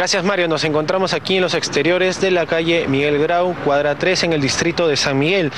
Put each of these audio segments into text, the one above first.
Gracias Mario, nos encontramos aquí en los exteriores de la calle Miguel Grau, cuadra 3 en el distrito de San Miguel,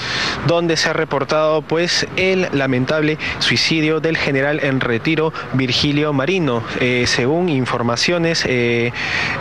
donde se ha reportado pues el lamentable suicidio del general en retiro Virgilio Marino. Eh, según informaciones eh,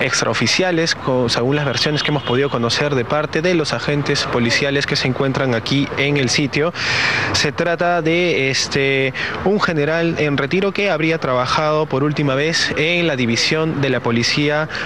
extraoficiales, según las versiones que hemos podido conocer de parte de los agentes policiales que se encuentran aquí en el sitio, se trata de este un general en retiro que habría trabajado por última vez en la división de la policía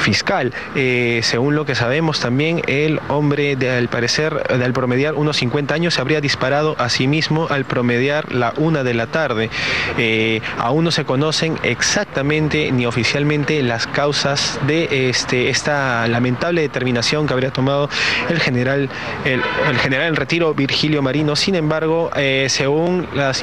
fiscal. Eh, según lo que sabemos también, el hombre de, al parecer, al promediar unos 50 años, se habría disparado a sí mismo al promediar la una de la tarde. Eh, aún no se conocen exactamente ni oficialmente las causas de este, esta lamentable determinación que habría tomado el general, el, general en retiro Virgilio Marino. Sin embargo, eh, según las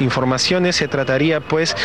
informaciones, se trataría pues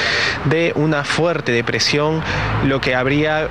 de una fuerte depresión, lo que habría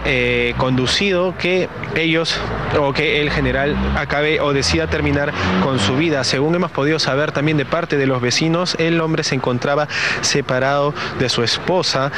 conducido que ellos o que el general acabe o decida terminar con su vida. Según hemos podido saber también de parte de los vecinos, el hombre se encontraba separado de su esposa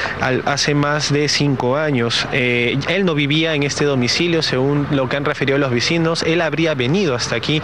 hace más de cinco años. Eh, él no vivía en este domicilio, según lo que han referido los vecinos. Él habría venido hasta aquí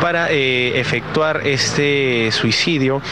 para eh, efectuar este suicidio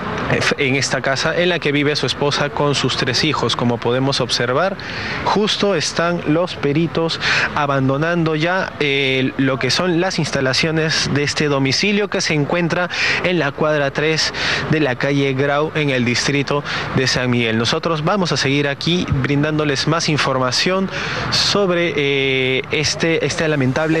en esta casa en la que vive su esposa con sus tres hijos. Como podemos observar, justo están los peritos abandonando ya eh, lo que son las instalaciones de este domicilio que se encuentra en la cuadra 3 de la calle Grau en el distrito de San Miguel. Nosotros vamos a seguir aquí brindándoles más información sobre eh, este, esta lamentable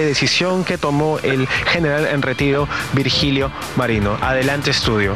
decisión que tomó el general en retiro Virgilio Marino. Adelante estudio.